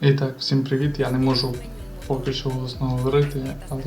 І так, всім привіт. Я не можу поки що голосно говорити, але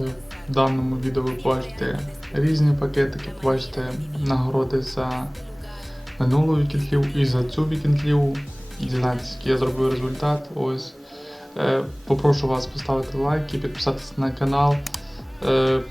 в даному відео ви побачите різні пакетики, побачите нагороди за минулу вікіндліву і за цю вікіндліву. Дізнайтесь, який я зробив результат. Ось. Е, попрошу вас поставити лайк і підписатися на канал. Е,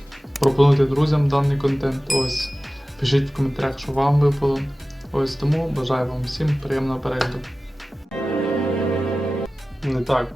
пропонуйте друзям даний контент. Ось. Пишіть в коментарях, що вам випало. Ось тому бажаю вам всім приємного перегляду. Не так.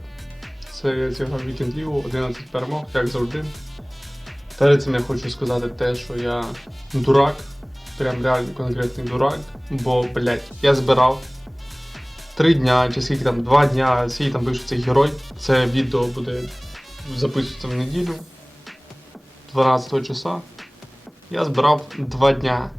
Це я зіграв Weekend League, 11 перемог, як завжди. Перед цим я хочу сказати те, що я дурак, прям реально конкретний дурак, бо, блядь, я збирав 3 дня, чи скільки там, 2 дня, скільки там вийшов цей герой. Це відео буде записуватися в неділю, 12 числа. Я збирав 2 дня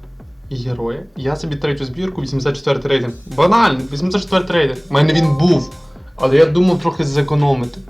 героя. Я собі третю збірку, 84 рейтинг. Банально, 84 рейтинг. У мене він був. Але я думав трохи зекономити.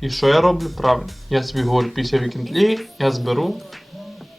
І що я роблю? Правильно. Я собі говорю, після Weekend League я зберу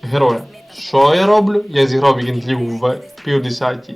героя. Що я роблю? Я зіграв Weekend League в півдесятій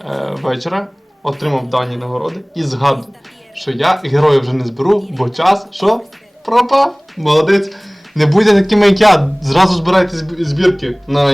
е, вечора, отримав дані нагороди і згадую, що я героя вже не зберу, бо час, що? Пропав. Молодець. Не будьте такими, як я. Зразу збирайте збірки на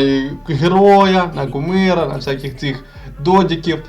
героя, на кумира, на всяких цих додіків.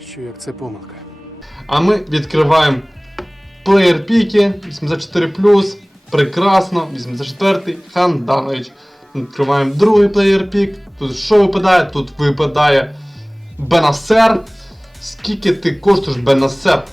Що як це помилка? А ми відкриваємо плеєр піки 84 Прекрасно, 84-й Ханданович. Відкриваємо другий плеєр пік. Тут що випадає? Тут випадає Бенасер. Скільки ти коштуєш Бенасер?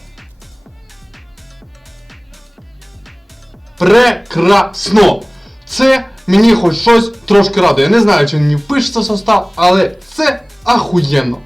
Прекрасно! Це мені хоч щось трошки радує. Я не знаю, чи мені впишеться состав, але це ахуєнно.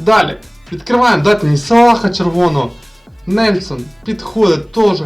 Далі. Відкриваємо, дайте мені Салаха червоного. Нельсон підходить теж.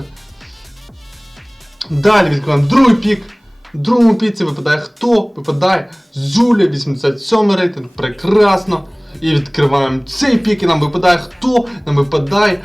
Далі відкриваємо другий пік. В другому піці випадає хто? Випадає Зуля, 87 рейтинг, прекрасно. І відкриваємо цей пік, і нам випадає хто? Нам випадає.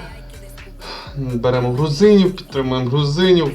Беремо грузинів, підтримуємо грузинів.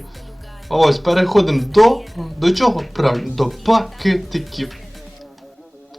Ось, переходимо до. До чого? Правильно, до пакетиків.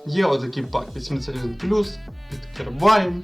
Є отакий пак 81 відкриваємо,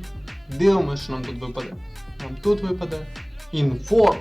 дивимося, що нам тут випаде. Нам тут випаде інфор.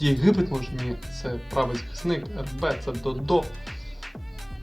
Єгипет може ні, це правий захисник, РБ, це Додо.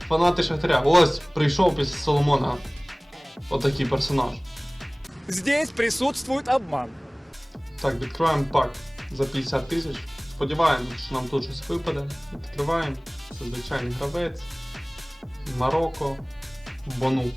Фанати Шахтаря. Ось прийшов після Соломона. Отакий персонаж. Здесь присутствует обман. Так, відкриваємо пак за 50 тисяч. Сподіваємося, що нам тут щось випаде. Відкриваємо. Це звичайний гравець. Марокко. Бону.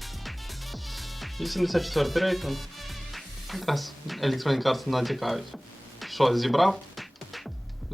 84 рейтинг. Якраз Electronic Arts натякають. Що, зібрав?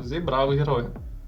Зібрав героя.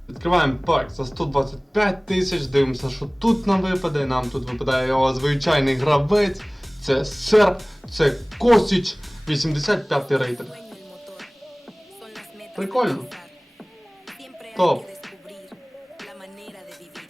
Відкриваємо пак за 125 тисяч, дивимося, що тут нам випаде. Нам тут випадає його звичайний гравець. Це серб, це Косіч, 85 рейтинг. Прикольно. Топ.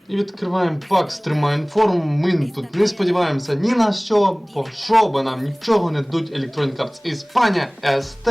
І відкриваємо пак з інформ. Ми тут не сподіваємося ні на що, бо що, бо нам нічого не дадуть Electronic Arts Іспанія, СТ.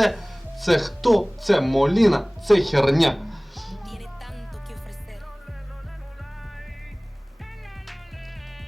Це хто? Це Моліна, це херня.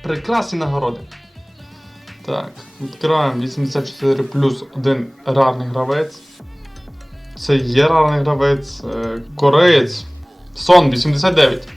Прекрасні нагороди. Так, відкриваємо 84 плюс один рарний гравець. Це є рарний гравець. е, Кореєць. Сон 89.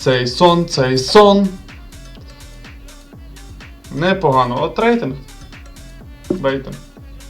Цей сон, цей сон. Непогано. От рейтинг. Рейтинг.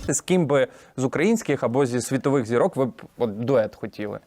З ким би з українських або зі світових зірок ви б от, дует хотіли?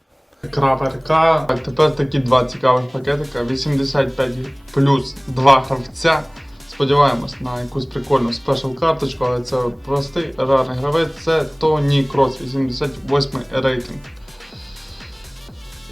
Краперка. Так, тепер такі два цікавих пакетика. 85 плюс 2 гравця. Сподіваємось на якусь прикольну спешл карточку, але це простий рарний гравець. Це Тоні Крос, 88 рейтинг.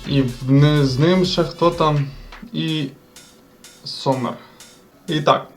І з ним ще хто там і Сомер. І так,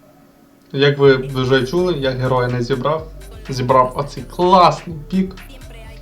як ви вже чули, я героя не зібрав. Зібрав оцей класний пік.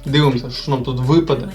Дивимося, що нам тут випаде.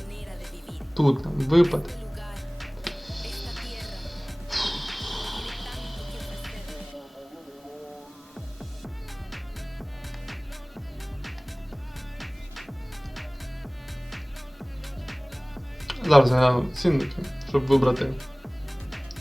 Тут нам випаде. Зараз гляну цінники, щоб вибрати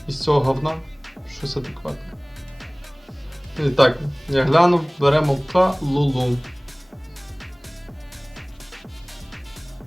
із цього говна щось адекватне. І так, я глянув, беремо калулу.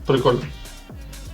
Прикольно.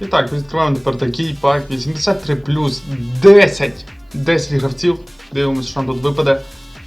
І так, відкриваємо тепер такий пак 83 плюс 10. 10 гравців. Дивимося, що нам тут випаде.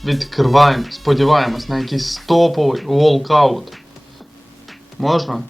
Відкриваємо, сподіваємось на якийсь топовий волкаут. Можна?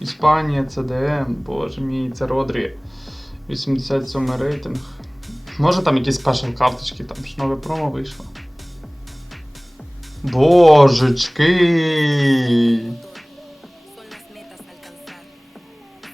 Іспанія, ЦДМ, боже мій, це Родрі. 87 рейтинг. Може там якісь спешл карточки, там ж нове промо вийшло. Божечки!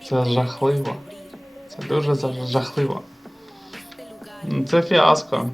Це жахливо. Це дуже жахливо. Це фіаско.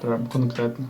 Прям конкретно.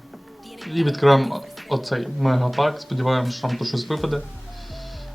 І відкриваємо оцей мегапак. Сподіваємося, що там тут щось випаде.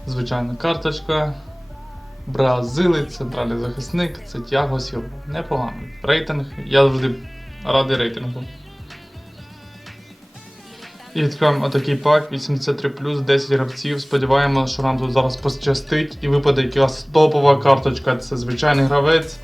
Звичайна карточка. Бразилець, центральний захисник, це Тяго Сілва. Непогано. Рейтинг. Я завжди радий рейтингу. І відкриваємо отакий пак 83 10 гравців. Сподіваємося, що нам тут зараз пощастить і випаде якась топова карточка. Це звичайний гравець.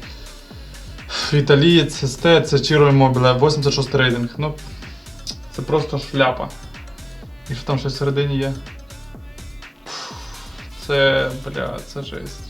Італієць, СТ, це Чіро Мобіле, 86 рейтинг. Ну, це просто шляпа. І що там щось всередині є? Це, бля, це жесть.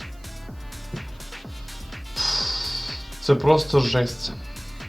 Це просто жесть.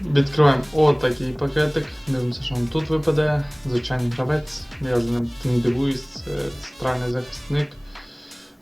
Відкриваємо отакий пакетик. Дивимося, що нам тут випаде. Звичайний гравець. Я вже не, дивуюсь, це центральний захисник.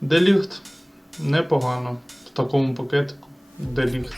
Деліхт. Непогано. В такому пакетику. Деліхт.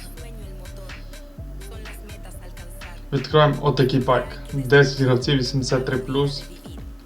Відкриваємо отакий пак. 10 гравців 83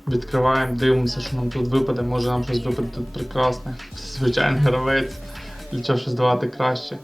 Відкриваємо, дивимося, що нам тут випаде. Може нам щось випаде тут прекрасне. Звичайний гравець. Для чого щось давати краще.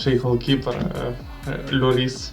Ще й голкіпер, е, е, Лоріс.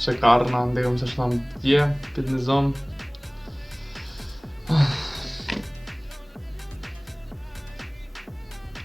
Шикарно. Дивимося, що там є під низом.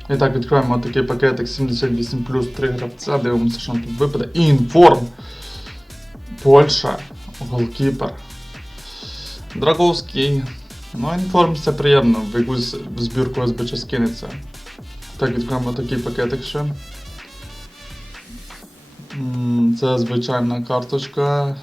І так, відкриваємо такий пакетик 78 плюс 3 гравця. Дивимося, що нам тут випаде. Інформ. Польща. Голкіпер. Драговський. Ну, інформ це приємно, в якусь збірку СБЧ скинеться. Так, відкриваємо такий пакетик ще. Це звичайна карточка.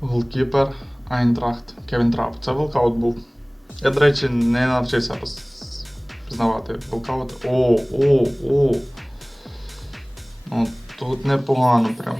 Голкіпер. Айнтрахт. Кевін Трап. Це волкаут був. Я, до речі, не навчився розпізнавати волкаут. О, о, о. Ну, тут непогано прям.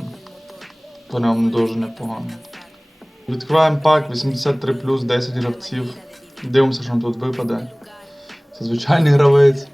Прям дуже непогано. Відкриваємо пак 83 плюс 10 гравців. Дивимося, що нам тут випаде. Це звичайний гравець.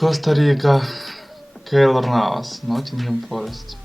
Коста-Ріка. Кейлор Навас. Ноттінгем Форест.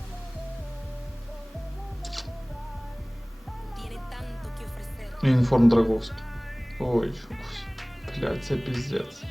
Інформ Драговський. Ой. Блядь, це піздець.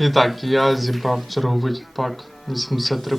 І так, я зібрав черговий пак 83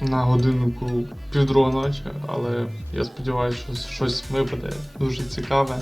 на годиннику півдруга ночі, але я сподіваюся, що щось випаде дуже цікаве.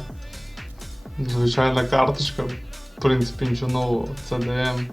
Звичайна карточка, в принципі, нічого нового. CDM,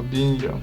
Фабіньо.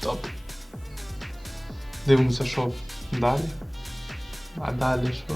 Топ. Дивимося, що далі. А далі що?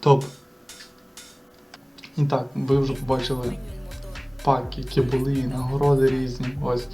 Топ. І так, ви вже побачили паки, які були, нагороди різні. Ось.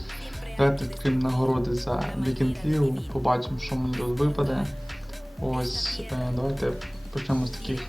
Давайте відкриємо нагороди за League, побачимо, що мені тут випаде. Ось, е, давайте почнемо з таких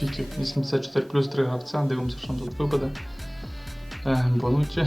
піків. 84 плюс 3 гравця, дивимося, що нам тут випаде. Е, Бонучі.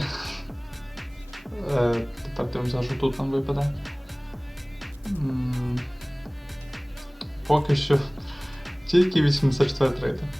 Е, тепер дивимося, що тут нам випаде. Поки що тільки 84 рейтинг.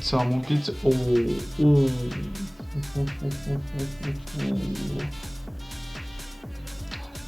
В цьому піці.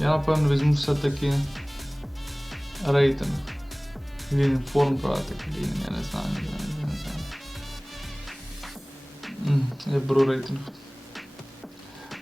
Я напевно візьму все-таки рейтинг. Він форм брати, блін, я не знаю, не знаю, я не знаю. Я беру рейтинг.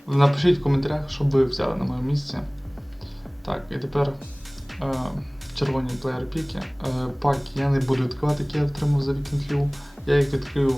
Напишіть в коментарях, щоб ви взяли на моє місце. Так, і тепер е, червоні плеєр піки. Е, паки я не буду відкривати, які я отримав за Weekend View. Я їх відкрию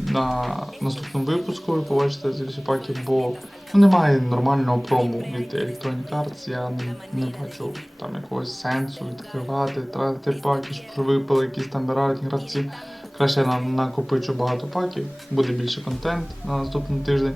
на наступному випуску, ви побачите ці всі паки, бо немає нормального прому від Electronic Arts. Я не, не бачу там якогось сенсу відкривати, тратити паки, щоб випали якісь там рарні гравці. Краще я накопичу багато паків, буде більше контент на наступний тиждень.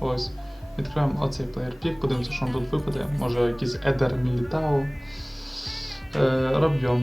Ось. Відкриваємо оцей плеєр пік, подивимося, що нам тут випаде. Може якийсь Едер Мілітау. Е, Рабьо.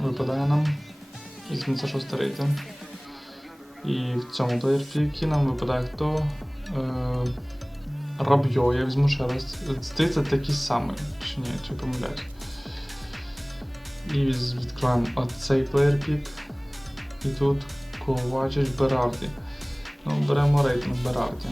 Випадає нам. 86 рейтинг. І в цьому плеєр нам випадає хто? Е, Рабьо, я візьму ще раз. Здається, такий самий. Чи ні, чи помиляюсь. І відкриваємо оцей плеєр пік. І тут Ковачич Берарді. Ну, беремо рейтинг Берарді.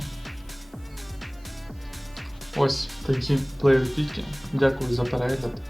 Ось такі плеєр-піки. Дякую за перегляд.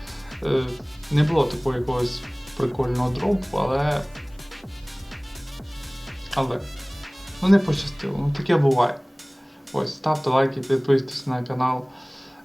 Е, не було такого якогось прикольного дропу, але. Але. Ну не пощастило. Ну таке буває. Ось, ставте лайки, підписуйтесь на канал.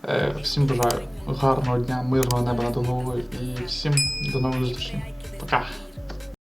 Е, всім бажаю гарного дня, мирного неба над головою і всім до нових зустрічей. Пока!